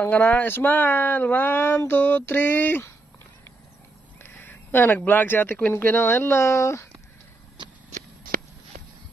Ang kana, smile. One, two, three. Na, nag-vlog si Ate Queen Queen. Oh, hello.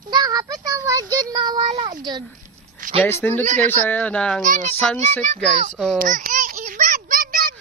Da, hapit na mo dyan mawala dyan. Guys, nindot kayo siya ng sunset, guys. Oh. Eh, bad, bad, bad.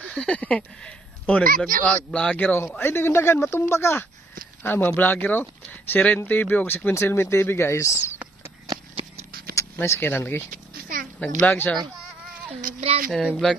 oh, nag-vlog. Ah, vlogger, oh. Ay, nagandagan, matumba ka. Ah, mga vlogger, oh. Si Ren TV, o si Queen Silmi TV, guys. Nice kailan lagi. Nag-vlog siya. Nag-vlog. Nag-vlog.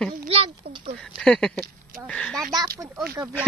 Nag-vlog po ko. Dadapod o ga-vlog.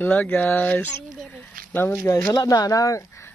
hello, guys. Salamat, guys. Wala na, na.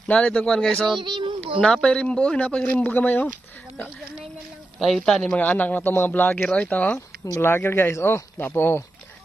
Narito kuan guys, oh. Rimbo. Napay rimbo, napay rimbo gamay, oh. Gamay-gamay na lang. Taita ni mga anak na to mga vlogger oy ta oh. Vlogger guys. Oh, napo oh.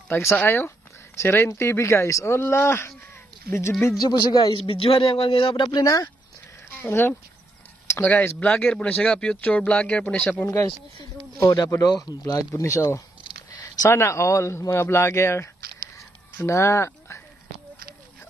Tagsa ayo. Si Rain TV guys. Ola. Video po siya guys. Videohan niya kan guys dapat plin ha. Ano siya? Na guys, vlogger po na siya, future vlogger po na siya po guys. Oh, dapat oh, vlog po na siya oh. Sana all mga vlogger na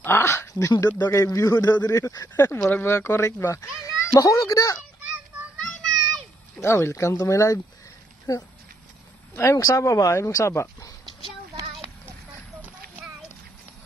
Ah, nindot daw kay view daw diri. Murag mga correct ba? Mahulog na. Ah, welcome to my live. Ay, magsaba ba? Ay, magsaba.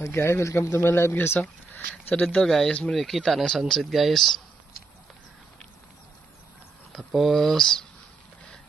Okay, welcome to my live guys. Oh. So dito guys, may kita ng sunset guys. Tapos,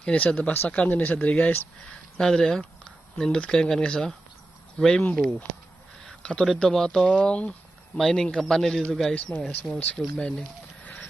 ini sa tabasakan, yun sa diri guys. Na diri oh. Nindot kayo kan guys oh. Rainbow. Kato dito mga tong mining company dito guys, mga small scale mining.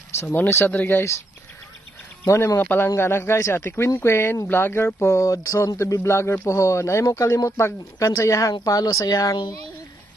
So, mo ni sa diri guys. Mo ni mga palangga na guys, Ate Queen Queen, vlogger po, soon to be vlogger po hon. Ay mo kalimot pag kan sa iyahang palo sa iyang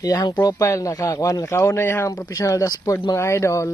iyahang profile na ka kuan kauna iyahang professional dashboard mga idol.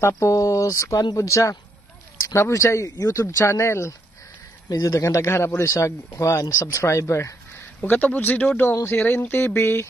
Tapos kuan pud siya. Tapos siya YouTube channel. Medyo daghan-daghan na po siya kuan subscriber. Ug katapos si Dodong si Rain TV.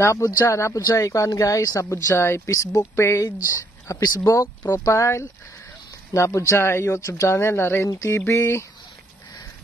Napod siya, napod siya kuan guys, napod siya Facebook page, ah, Facebook profile. Napod sa YouTube channel na Rain TV.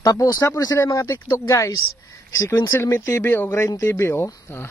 Tapos napod sila yung mga TikTok guys. Si Quincy Me TV o Rain TV oh. Ah.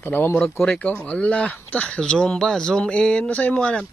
Tanawa mo rag korek oh. Allah, ta zoom ba, zoom in. Sa mo alam.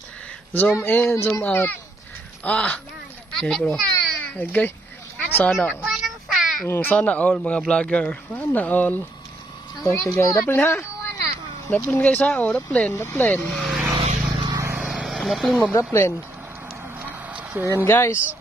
Zoom in, zoom out. Ah. Yan po. Okay. Sana. Mm, sana all mga vlogger. Sana all. Okay guys, daplin ha. Daplin guys ha. Oh, daplin, daplin. Daplin mo, daplin. So yan guys.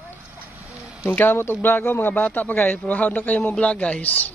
Yung kamot og vlog oh, mga bata pa guys. Pero how na kayo mo vlog guys.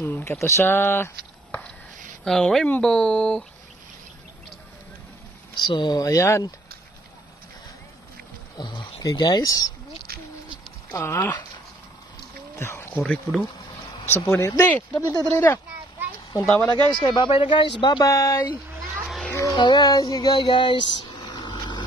Hmm, kato siya. Ang rainbow. So, ayan. Okay guys. Ah. Kurik po do. Sa punit. Di! Daplin tayo dali na. Puntawa na guys. Kay bye-bye na guys. Bye-bye. Alright, sige guys, guys.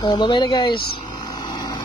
Oh, bye-bye na guys.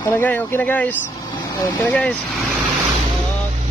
Ano guys, okay na guys. Okay na guys.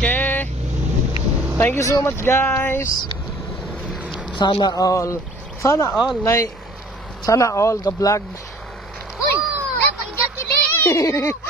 Okay. Thank you so much guys. Sana all. Sana all, nay. Sana all ka vlog.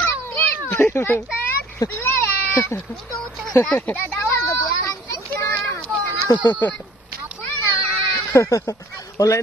Ako na.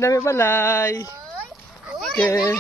May balay. Okay.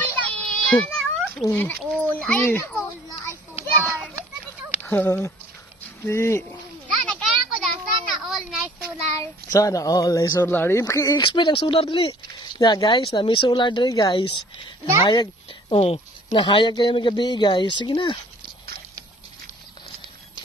Di. Na, nagkaya ko na. Sana all na solar. Sana all ay solar. I-explain ang solar dili. Yeah, guys, na may solar dili, guys. Nahayag. Oh, nahayag kayo may gabi, guys. Sige na.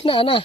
Na, ana.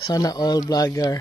Sana all vlogger.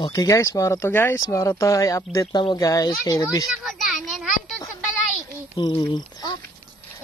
Okay guys, maro to guys. Maro to ay update na mo guys. Kay nabis hantod sa balay. eh. hmm, Oh,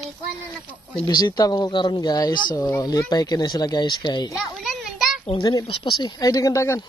eh, kuha na na ko. mo karon guys. So lipay kini sila guys kay La, ulan man da. Oh, dali, paspas eh. Ay, dagan-dagan.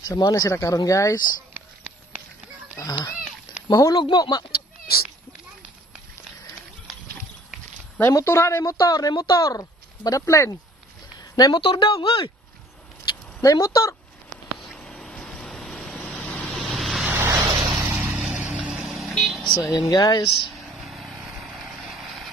Sa mga na sila karon guys. Ah. Mahulog mo. Ma. Nay motor ha, nay motor, nay motor. Badaplen. Nay motor daw, hoy. Nay motor. So, ayan guys.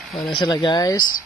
Mana sila guys.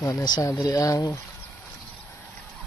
Mana sa diri ang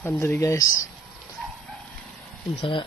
Andri guys. Unsa na?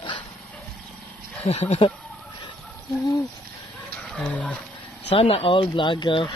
Ah, sana all vlogger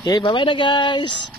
Okay, bye-bye na guys.